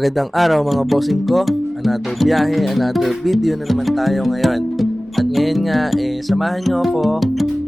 Magandang araw mga bossing ko. Another biyahe, another video na naman tayo ngayon. At ngayon nga, eh, samahan nyo ako.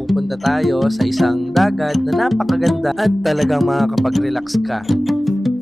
Pupunta tayo sa isang dagat na napakaganda at talagang makakapag-relax ka.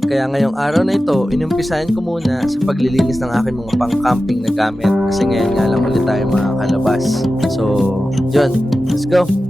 Kaya ngayong araw na ito, inumpisahan ko muna sa paglilinis ng aking mga pang-camping na gamit. Kasi ngayon nga lang ulit tayo makakalabas. So, yun. Let's go!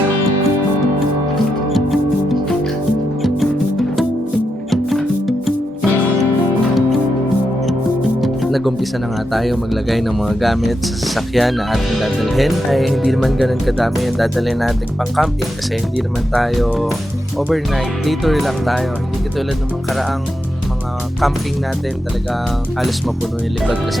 Nagumpisa na nga tayo maglagay ng mga gamit sa sasakyan na ating dadalhin. Ay hindi naman ganun kadami yung dadalhin natin pang camping kasi hindi naman tayo overnight. Dito lang tayo. Hindi katulad ng mga karaang mga camping natin talagang halos mapuno yung likod kasi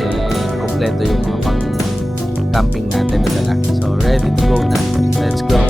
kompleto yung mga pang camping natin na dala. So ready to go na. Let's go.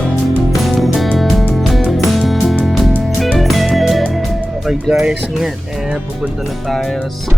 Okay guys, ngayon eh pupunta na tayo sa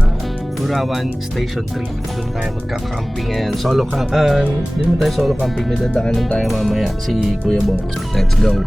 Burawan Station 3. Doon tayo magka-camping ngayon. Solo camp. Uh, hindi naman tayo solo camping. May dadaanan tayo mamaya. Si Kuya Bong. Let's go.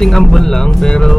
Konting ambon lang, pero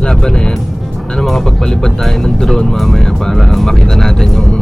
laban na yan. Sana makapagpalipad tayo ng drone mamaya para makita natin yung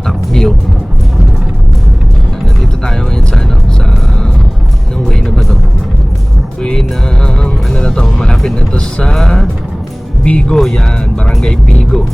top view. Nandito tayo ngayon sa ano, sa anong way na ba to? Way ng ano na to, malapit na to sa Bigo yan, Barangay Bigo.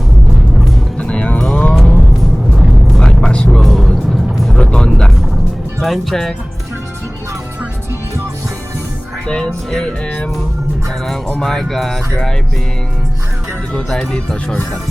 Ito na yung bypass road, Rotonda. Time check. 10 a.m. ng umaga, driving. Ligo tayo dito, shortcut.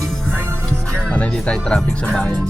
Para hindi tayo traffic sa bayan.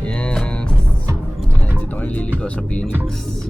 Ayan, dito kayo liligo sa Phoenix.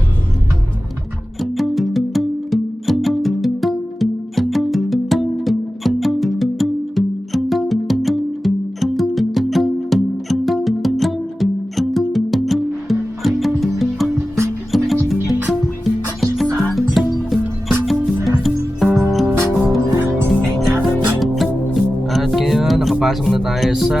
Nakapasok na tayo sa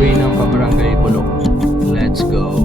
way ng Pabarangay Bulok. Let's go!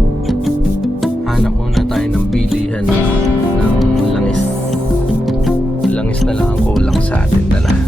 Hanap muna tayo ng bilihan ng langis. Langis na lang ang kulang sa atin dala.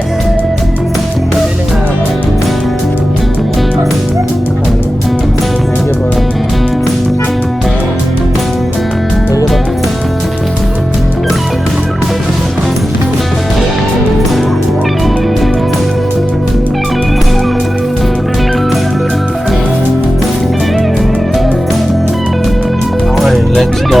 Let's go.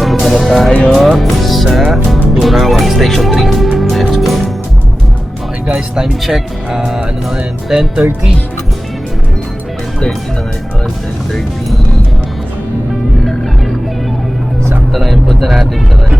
Pupunta na tayo sa Burawan Station 3. Let's go. Okay guys, time check. Ah, ano na ngayon? 10.30. 10.30 na ngayon. 10.30. Sakto na yung punta natin doon.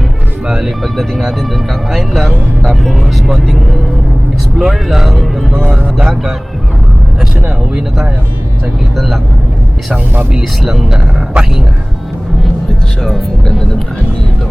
Bali, pagdating natin doon, kakain lang. Tapos, konting explore lang ng mga dagat. Kasi na, uwi na tayo. Saglitan lang. Isang mabilis lang na pahinga. Siya, ang ganda ng daan dito.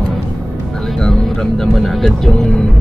Talagang ramdam mo na agad yung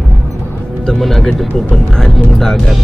ramdam mo na agad yung pupuntahan mong dagat.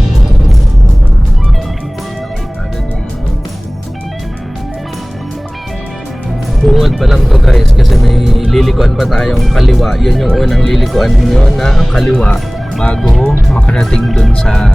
Agad yung Bungod pa lang to guys kasi may lilikuan pa tayong kaliwa. Yun yung unang lilikuan nyo na kaliwa bago makarating dun sa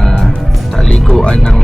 talikuan ng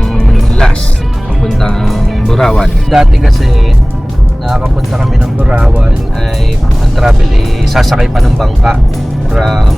last papuntang Burawan. Dati kasi nakakapunta kami ng Burawan ay ang travel ay sasakay pa ng bangka from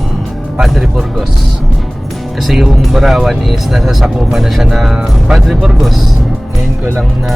Padre Burgos. Kasi yung Burawan is nasasakupan na siya ng Padre Burgos. Ngayon ko lang na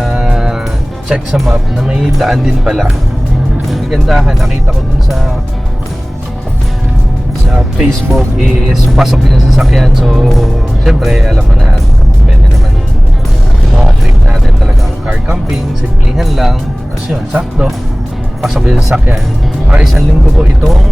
check sa map na may daan din pala. Gandahan, nakita ko dun sa sa Facebook is pasok yung sasakyan. So, syempre, alam mo na, pwede naman yung mga trip natin talagang car camping, simplihan lang. Tapos yun, sakto. Pasok din yung sasakyan. Para isang linggo ko itong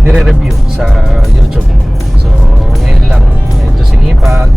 nire-review sa YouTube. So, ngayon lang, medyo sinipag.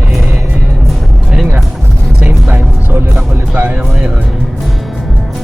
And, ayun nga, same time, solo lang ulit tayo ngayon.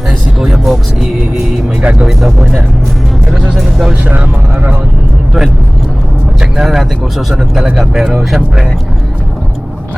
Eh, si Kuya Box, i, may gagawin daw muna. Pero susunod daw siya mga around 12. Check na natin kung susunod talaga. Pero syempre,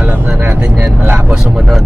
alam na natin yan, malabo sumunod.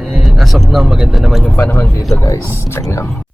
And as of now, maganda naman yung panahon dito guys. Check na.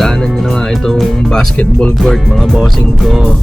Nadaanan nyo na nga itong basketball court mga bossing ko,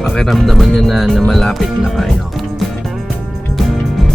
pakiramdaman nyo na na malapit na kayo.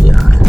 Yan.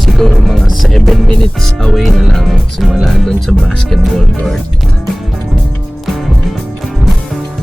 Siguro mga 7 minutes away na lang simula doon sa basketball court.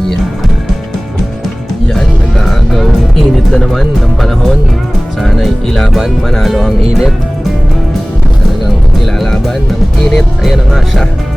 Yan. Yan, nag-aagaw init na naman ng panahon. Sana ilaban, manalo ang init. Talagang ilalaban ng init. Ayan na nga siya.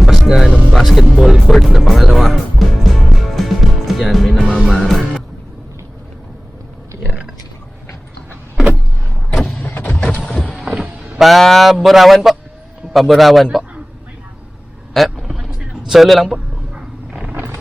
At makalampas nga ng basketball court na pangalawa. Yan, may namamara. Yan. Paburawan po. Paburawan po. Eh, solo lang po.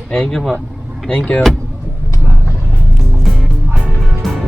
Thank you po. Thank you.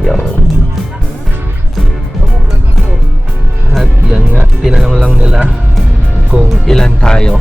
Yan. At yan nga, tinanong lang nila kung ilan tayo.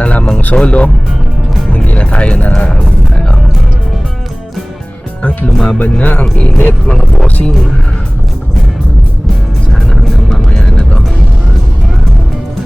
At nalamang solo, hindi na tayo na ano. At lumaban nga ang init mga bossing. Sana hanggang mamaya na to.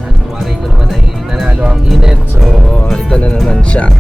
At wari ko naman ay nanalo ang init. So ito na naman siya.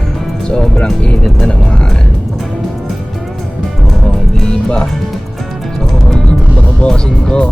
Sobrang init na naman. Oh, di ba? So, mga bossing ko.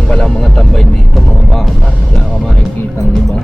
Lang pala mga tambay dito, mga baka. Wala ka makikita ang iba.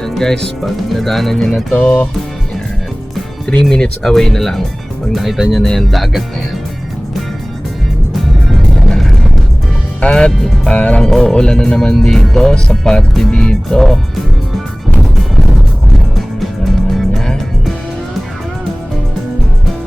Yan guys, pag nadaanan nyo na to, yan. 3 minutes away na lang. Pag nakita nyo na yan, dagat na yan. At parang uulan na naman dito sa party dito. Yan?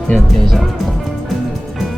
Yan, yan siya.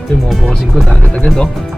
Yung mga bossing ko, dagat agad oh.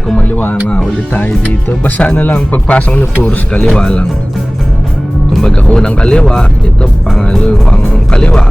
Kumaliwa nga ulit tayo dito. Basta na lang, pagpasok nyo puros kaliwa lang. Kumbaga unang kaliwa, ito pangalawang kaliwa.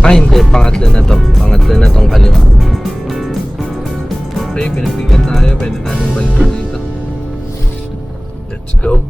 Ay hindi, pangatlo na to. Pangatlo na tong kaliwa. Okay, pinagbigyan tayo. Pwede tayong balik dito. Let's go.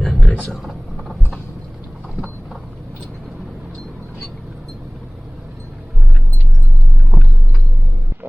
Yan guys, oh.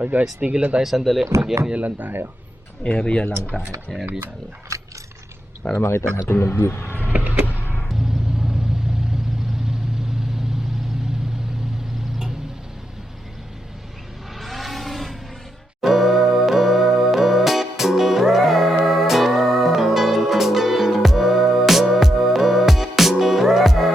Okay guys, tigil lang tayo sandali. Mag-area lang tayo. Area lang tayo. Area lang. Para makita natin yung view.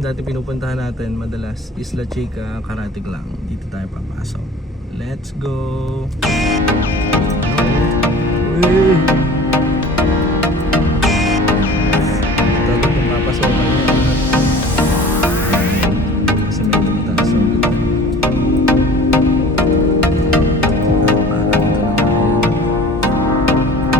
Yung dati pinupuntahan natin madalas. Isla Chica, Karatig lang. Dito tayo papasok. Let's go!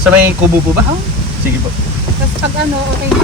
Sa may kubo po ba? Oh, Sige po. tapos pag ano, okay na.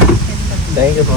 Thank you po.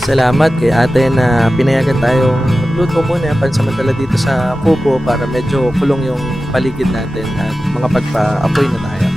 Salamat kay ate na pinayagan tayong magluto muna pansamantala dito sa kubo para medyo kulong yung paligid natin at mga pagpa-apoy na tayo.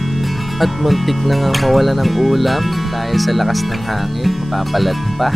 At muntik na nga mawala ng ulam dahil sa lakas ng hangin, mapapalat pa.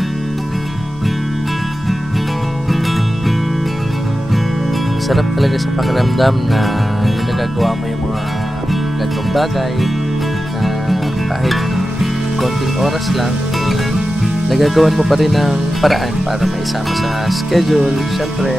Sarap talaga sa pakiramdam na yung nagagawa mo yung mga gantong bagay na kahit konting oras lang, eh, nagagawan mo pa rin ng paraan para maisama sa schedule, syempre.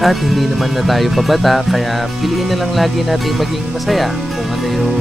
At hindi naman na tayo pabata, kaya piliin na lang lagi natin maging masaya kung ano yung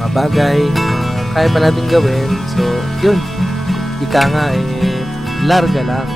mga bagay na kaya pa natin gawin. So, yun. Ika nga, eh, larga lang.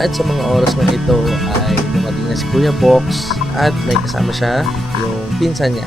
At sa mga oras na ito ay dumating na si Kuya Box at may kasama siya yung pinsan niya.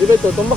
Di ba ito? Tumbak.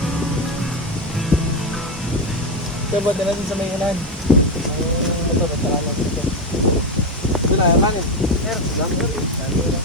Kaya ba natin sa may unan? Ang motor at lang ito. Ito na, kanin. Sir, dami na rin. Dami na rin.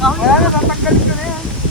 Wala na, tatanggalin ko na yan.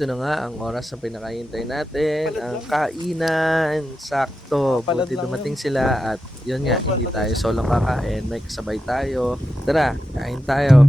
Ito na nga ang oras na pinakahintay natin, ang kainan. Sakto, buti dumating sila at yun nga, hindi tayo solo kakain, may kasabay tayo. Tara, kain tayo.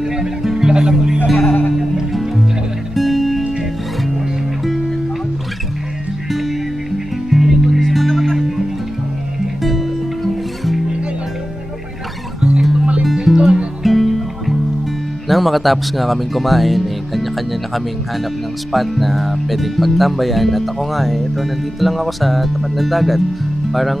Nang makatapos nga kaming kumain, eh, kanya-kanya na kaming hanap ng spot na pwedeng pagtambayan. At ako nga, eh, ito, nandito lang ako sa tapat ng dagat. Parang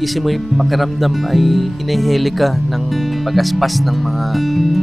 easy mo yung pakiramdam ay hinihili ka ng pagaspas ng mga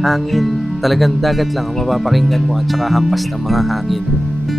hangin. Talagang dagat lang ang mapapakinggan mo at saka hampas ng mga hangin.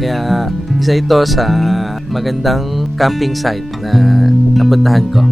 Kaya isa ito sa magandang camping site na napuntahan ko.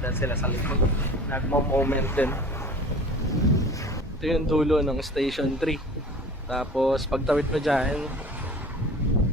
Dahil sila sa likod. Nagmo-moment din. Ito yung dulo ng Station 3. Tapos pagtawid mo dyan,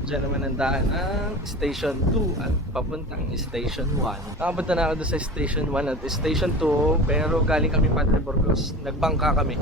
dyan naman ang daan ang Station 2 at papuntang Station 1. Nakapunta na ako doon sa Station 1 at Station 2 pero galing kami Padre Burgos. Nagbangka kami.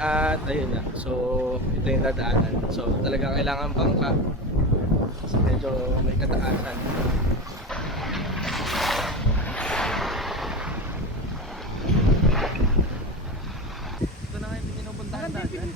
At ayun na. So, ito yung dadaanan. So, talaga kailangan bangka. Kasi medyo may kataasan. Ito na nga yung pinupuntahan natin.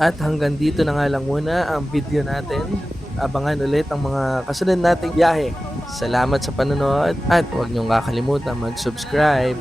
At hanggang dito na nga lang muna ang video natin. Abangan ulit ang mga kasunod nating biyahe. Salamat sa panonood at huwag niyong kakalimutan mag-subscribe.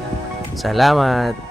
Salamat!